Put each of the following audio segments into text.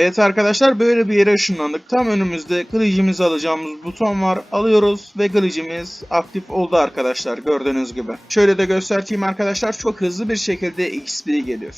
Evet arkadaşlar böyle bir yere ışınlandık. Tam önümüzde glitch'imizi alacağımız buton var. Alıyoruz ve glitch'imiz aktif oldu arkadaşlar gördüğünüz gibi. Şöyle de göstereyim arkadaşlar çok hızlı bir şekilde XP geliyor.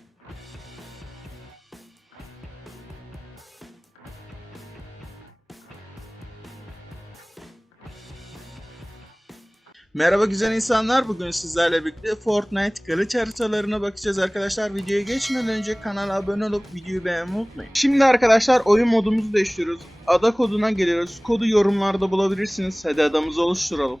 Merhaba güzel insanlar. Bugün sizlerle birlikte Fortnite kılıç haritalarına bakacağız arkadaşlar. Videoya geçmeden önce kanala abone olup videoyu beğenmeyi unutmayın. Şimdi arkadaşlar oyun modumuzu değiştiriyoruz. Ada koduna geliyoruz. Kodu yorumlarda bulabilirsiniz. Hadi adamızı oluşturalım.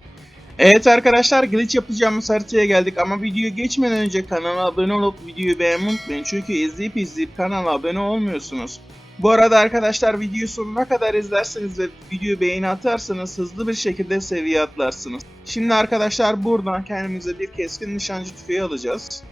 Evet arkadaşlar glitch yapacağımız haritaya geldik ama videoya geçmeden önce kanala abone olup videoyu beğenmeyi unutmayın. Çünkü izleyip izleyip kanala abone olmuyorsunuz. Bu arada arkadaşlar videoyu sonuna kadar izlerseniz ve videoyu beğeni atarsanız hızlı bir şekilde seviye atlarsınız. Şimdi arkadaşlar buradan kendimize bir keskin nişancı tüfeği alacağız.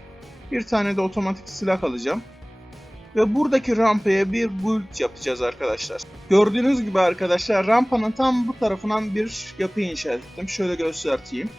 Bir tane de otomatik silah alacağım. Ve buradaki rampaya bir build yapacağız arkadaşlar. Gördüğünüz gibi arkadaşlar rampanın tam bu tarafından bir yapı inşa ettim. Şöyle göstereyim.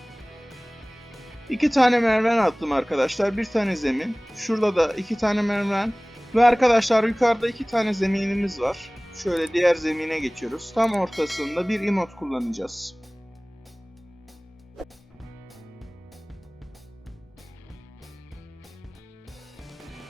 İki tane merdiven attım arkadaşlar. Bir tane zemin. Şurada da iki tane merdiven. Ve arkadaşlar yukarıda iki tane zeminimiz var. Şöyle diğer zemine geçiyoruz. Tam ortasında bir emot kullanacağız.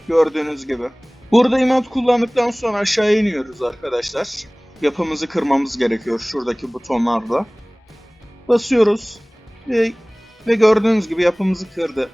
Gördüğünüz gibi. Burada emot kullandıktan sonra aşağı iniyoruz arkadaşlar. Yapımızı kırmamız gerekiyor şuradaki butonlarla. Basıyoruz ve, ve gördüğünüz gibi yapımızı kırdı.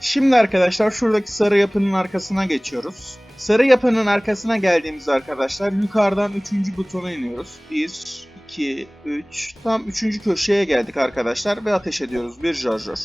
Şimdi arkadaşlar şuradaki sarı yapının arkasına geçiyoruz. Sarı yapının arkasına geldiğimiz arkadaşlar yukarıdan 3. butona iniyoruz. 1, 2, 3. Tam 3. köşeye geldik arkadaşlar ve ateş ediyoruz bir şarjör.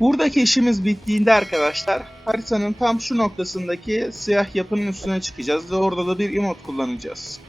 Buradaki işimiz bittiğinde arkadaşlar haritanın tam şu noktasındaki siyah yapının üstüne çıkacağız ve orada da bir emot kullanacağız.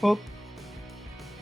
Hop.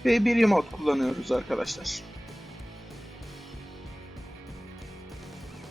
Ve bir emot kullanıyoruz arkadaşlar.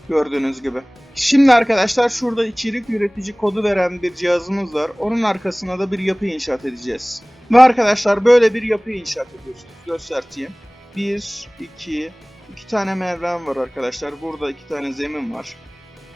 Gördüğünüz gibi. Şimdi arkadaşlar şurada içerik üretici kodu veren bir cihazımız var. Onun arkasına da bir yapı inşaat edeceğiz. Ve arkadaşlar böyle bir yapı inşaat ediyorsunuz. Göstereyim. 1, 2, 2 tane merdiven var arkadaşlar. Burada 2 tane zemin var.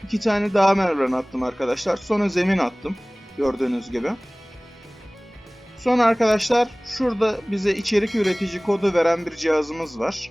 2 tane daha merdiven attım arkadaşlar. Sonra zemin attım. Gördüğünüz gibi. Sonra arkadaşlar şurada bize içerik üretici kodu veren bir cihazımız var.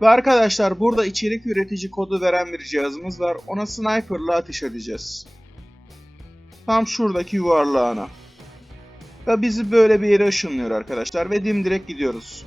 Ve arkadaşlar burada içerik üretici kodu veren bir cihazımız var. Ona sniper'la ateş edeceğiz. Tam şuradaki yuvarlağına. Ve bizi böyle bir yere ışınlıyor arkadaşlar ve dimdirek gidiyoruz.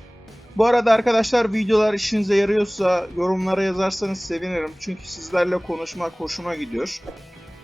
Bu arada arkadaşlar videolar işinize yarıyorsa yorumlara yazarsanız sevinirim. Çünkü sizlerle konuşmak hoşuma gidiyor.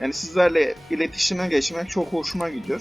Yani sizlerle iletişime geçmek çok hoşuma gidiyor.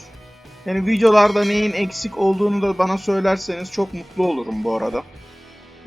Yani videolarda neyin eksik olduğunu da bana söylerseniz çok mutlu olurum bu arada.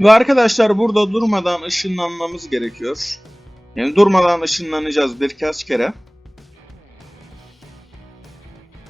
Ve arkadaşlar burada durmadan ışınlanmamız gerekiyor. Yani durmadan ışınlanacağız birkaç kere.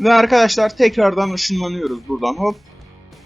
Ve arkadaşlar tekrardan ışınlanıyoruz buradan hop.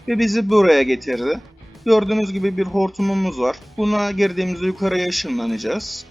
Ve bizi buraya getirdi. Gördüğünüz gibi bir hortumumuz var. Buna girdiğimizde yukarıya ışınlanacağız.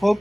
Hop.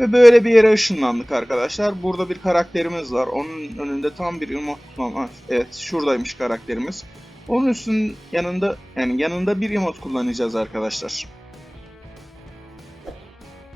Ve böyle bir yere ışınlandık arkadaşlar. Burada bir karakterimiz var. Onun önünde tam bir emot kullanma. Evet şuradaymış karakterimiz. Onun üstünün yanında yani yanında bir emot kullanacağız arkadaşlar.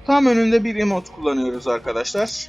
Tam önünde bir emot kullanıyoruz arkadaşlar.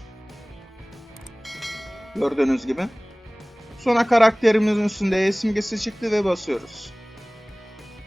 Gördüğünüz gibi. Sonra karakterimizin üstünde E simgesi çıktı ve basıyoruz.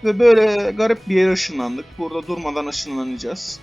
Ve böyle garip bir yere ışınlandık. Burada durmadan ışınlanacağız.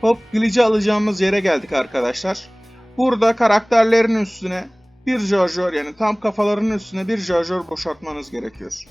Hop glitch'i alacağımız yere geldik arkadaşlar. Burada karakterlerin üstüne bir şarjör yani tam kafalarının üstüne bir şarjör boşaltmanız gerekiyor.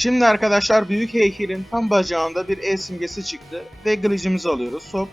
Şimdi arkadaşlar büyük heykelin tam bacağında bir E simgesi çıktı ve glitch'imizi alıyoruz. Hop.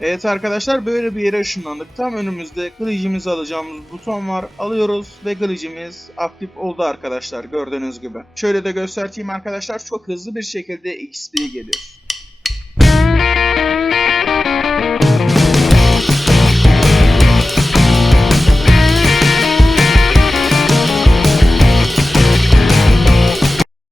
Evet arkadaşlar böyle bir yere ışınlandık. Tam önümüzde glitch'imizi alacağımız buton var. Alıyoruz ve glitch'imiz aktif oldu arkadaşlar gördüğünüz gibi. Şöyle de göstereyim arkadaşlar çok hızlı bir şekilde XP geliyor.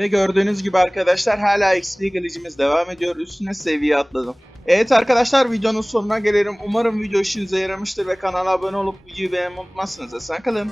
Ve gördüğünüz gibi arkadaşlar hala XP glitch'imiz devam ediyor. Üstüne seviye atladım. Evet arkadaşlar videonun sonuna gelelim. Umarım video işinize yaramıştır ve kanala abone olup videoyu beğenmeyi unutmazsınız. Esen kalın.